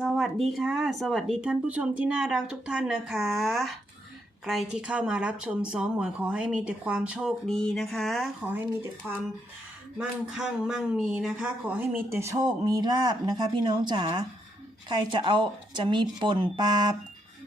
สวัสดีค่ะ สวัสดีท่านผู้ชมที่น่ารักทุกท่านนะคะ ใครที่เข้ามารับชมซ้อมหมวยขอให้มีแต่ความโชคดีนะคะ ขอให้มีแต่ความมั่งคั่งมั่งมีนะคะ ขอให้มีแต่โชคมีลาบนะคะ พี่น้องจ๋าใครจะเอาจะมีป่นปลา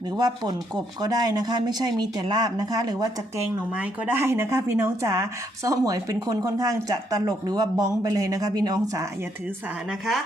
หรือว่าป่นกบก็ได้นะคะ ไม่ใช่มีแต่ลาบนะคะ หรือว่าจะแกงหน่อไม้ก็ได้นะคะ พี่น้องจ๋าซ้อมหมวยเป็นคนค่อนข้างจะตลกหรือว่าบ้องไปเลยนะคะ พี่น้องจ๋าอย่าถือสานะคะ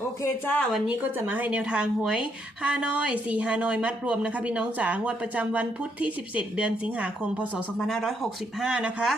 โอเคจ้า วันนี้ก็จะมาให้แนวทางหวยฮานอย4ฮานอยมัดรวมนะคะ พี่น้องจ๋างวดประจำวันพุธที่ 17 เดือนสิงหาคม พศ 2565 นะคะ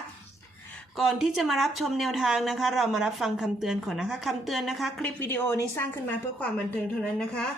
ก่อนที่จะมารับชมแนวทางนะคะ เรามารับฟังคำเตือนก่อนนะคะคำเตือนนะคะ คลิปวิดีโอนี้สร้างขึ้นมาเพื่อความบันเทิงเท่านั้นนะคะ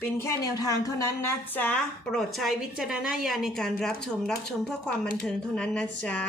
เป็นแค่แนวทางเท่านั้นนะจ๊ะโปรดใช้วิจารณญาณในการรับชมรับชมเพื่อความบันเทิงเท่านั้นนะจ๊ะ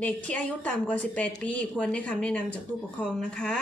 เด็กที่อายุต่ำกว่า 18 ปี ควรได้คำแนะนำจากผู้ปกครองนะคะ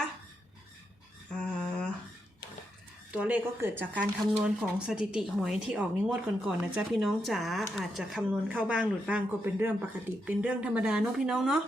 ตัวเลขก็เกิดจากการคำนวณของสถิติหวยที่ออกในงวดก่อนๆนะจ๊ะพี่น้องจ๋าอาจจะคำนวณเข้าบ้างหลุดบ้างก็เป็นเรื่องปกติเป็นเรื่องธรรมดาเนาะพี่น้องเนาะ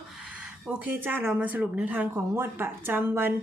โอเคจ้าเรามาสรุปแนวทางของงวดประจำวัน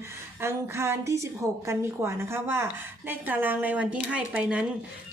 อังคารที่ 16 กันดีกว่านะคะว่าเลขตารางรายวันที่ให้ไปนั้น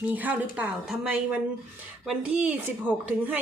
มีเข้าหรือเปล่าทำไมวันวันที่ 16 ถึงให้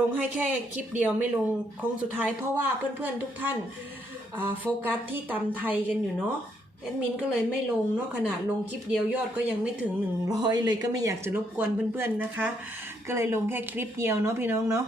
ลงให้แค่คลิปเดียวไม่ลงคงสุดท้ายเพราะว่าเพื่อนๆทุกท่านโฟกัสที่ตำไทยกันอยู่เนาะ แอดมินก็เลยไม่ลงเนาะขนาดลงคลิปเดียวยอดก็ยังไม่ถึง 100 เลยก็ไม่อยากจะรบกวนเพื่อนๆนะคะ ก็เลยลงแค่คลิปเดียวเนาะพี่น้องเนาะ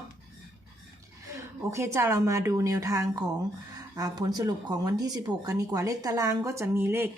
โอเคจ้าเรามาดูแนวทางของอผลสรุปของวันที่ 16 กันดีกว่าเลขตารางก็จะมีเลข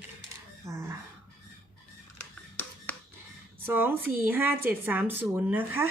สองสี่ห้าเจ็ดสามศูนย์นะคะ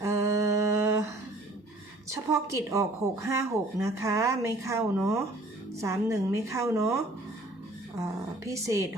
เอ่อเฉพาะกิจออก 656 นะคะ ไม่เข้าเนาะ31 ไม่เข้าเนาะ พิเศษ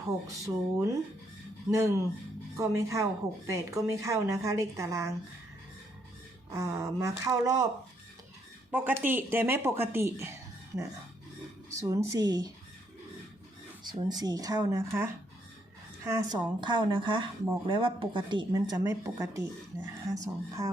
601 ก็ไม่เข้า 68 ก็ไม่เข้านะคะเลขตารางเอ่อมาเข้ารอบปกติแต่ไม่ปกตินะ04 04 เข้านะคะ52เข้านะคะ บอกเลยว่าปกติมันจะไม่ปกตินะ52เข้า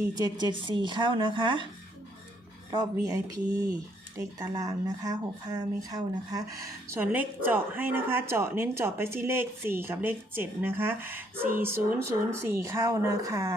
4774เข้านะคะ รอบ VIP เลขตารางนะคะ 65 ไม่เข้านะคะ ส่วนเลขเจาะให้นะคะ เจาะเน้นเจาะไปที่เลข 4 กับเลข 7 นะคะ 4004 เข้านะคะ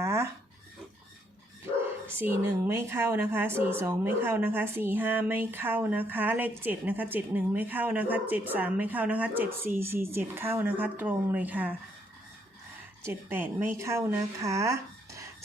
41ไม่เข้านะคะ42ไม่เข้านะคะ45ไม่เข้านะคะ เลข7นะคะ71ไม่เข้านะคะ73ไม่เข้านะคะ7447เข้านะคะ ตรงเลยค่ะ78ไม่เข้านะคะ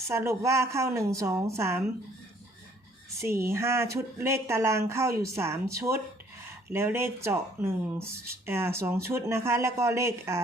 สรุปว่าเข้า1 2 3 4 5ชุดเลขตารางเข้าอยู่3ชุด แล้วเลขเจาะ1อ่า2ชุดนะคะ แล้วก็เลขอ่า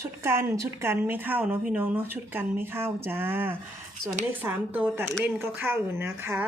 ชุดกันชุดกันไม่เข้าเนาะพี่น้องเนาะชุดกันไม่เข้าจ้า ส่วนเลข3ตัวตัดเล่นก็เข้าอยู่นะคะ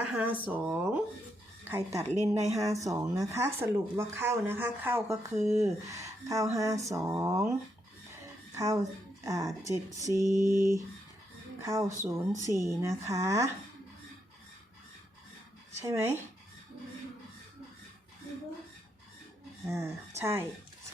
52ใครตัดเล่นได้52นะคะ สรุปว่าเข้านะคะ เข้าก็คือ เข้า52เข้าอ่า74เข้า04นะคะ ใช่ไหมอ่า ใช่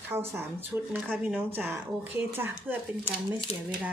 เข้า3ชุดนะคะพี่น้องจ๋า โอเคจ้ะ เพื่อเป็นการไม่เสียเวลา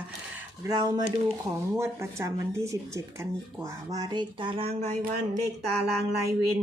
เรามาดูของงวดประจำวันที่ 17 กันดีกว่า ว่าเลขตารางรายวัน เลขตารางรายเวน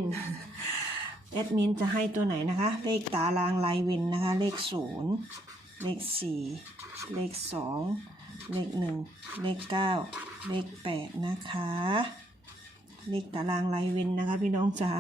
แอดมินจะให้ตัวไหนนะคะ เลขตารางรายเวนนะคะ เลข0เลข4เลข2เลข1เลข9เลข8นะคะ เลขตารางลายเว้นนะคะ พี่น้องจ๋า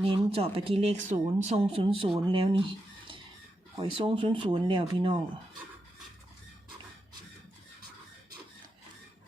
เน้นเจาะไปที่เลขศูนย์ทรงศูนย์ศูนย์แล้วนี่หอยทรงศูนย์ศูนย์แล้วพี่น้อง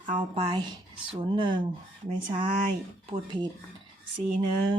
เอาไปศูนย์หนึ่งไม่ใช่พูดผิดสี่หนึ่ง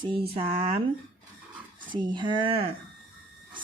สี่สามสี่ห้า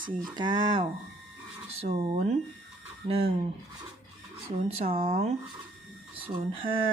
สี่เก้าศูนย์หนึ่งศูนย์สองศูนย์ห้า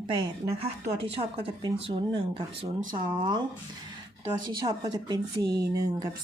08 นะคะ ตัวที่ชอบก็จะเป็น 01 กับ 02 ตัวที่ชอบก็จะเป็น 41 กับ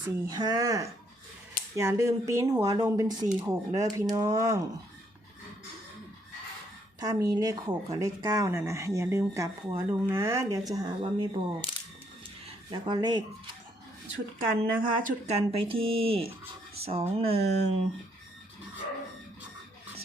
45 อย่าลืมปิ้นหัวลงเป็น 46 เด้อพี่น้อง ถ้ามีเลข 6 กับเลข 9นะนะ อย่าลืมกลับหัวลงนะ เดี๋ยวจะหาว่าไม่บอก แล้วก็เลขชุดกันนะคะ ชุดกันไปที่ 2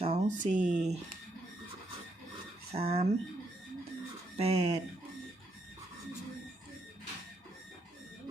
1 2 4 สามแปด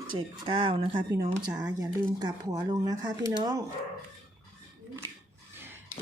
เจ็ดเก้านะคะ พี่น้องจ๋าอย่าลืมกลับหัวลงนะคะ พี่น้อง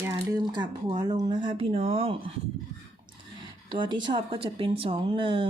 อย่าลืมกลับหัวลงนะคะ พี่น้อง ตัวที่ชอบก็จะเป็นสองหนึ่ง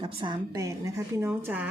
กับสามแปดนะคะ พี่น้องจ๋า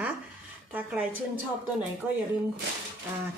ถ้าใครชื่นชอบตัวไหนก็อย่าลืม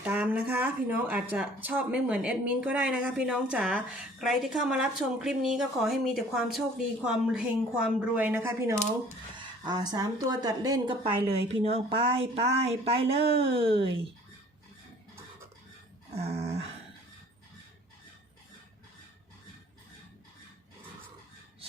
ตามนะคะพี่น้องอาจจะชอบไม่เหมือนแอดมินก็ได้นะคะพี่น้องจ๋าใครที่เข้ามารับชมคลิปนี้ก็ขอให้มีแต่ความโชคดีความเฮงความรวยนะคะพี่น้องอาสามตัวตัดเล่นก็ไปเลยพี่น้องไปไปไปเลย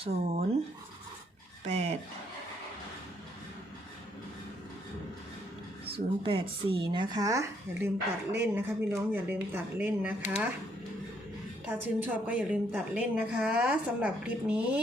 ศูนย์แปด 084 นะคะ อย่าลืมตัดเล่นนะคะ พี่น้องอย่าลืมตัดเล่นนะคะ ถ้าชื่นชอบก็อย่าลืมตัดเล่นนะคะสำหรับคลิปนี้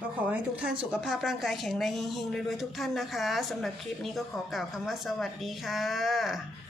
ก็ขอให้ทุกท่านสุขภาพร่างกายแข็งแรงเฮงๆรวยๆทุกท่านนะคะสำหรับคลิปนี้ก็ขอกล่าวคำว่าสวัสดีค่ะ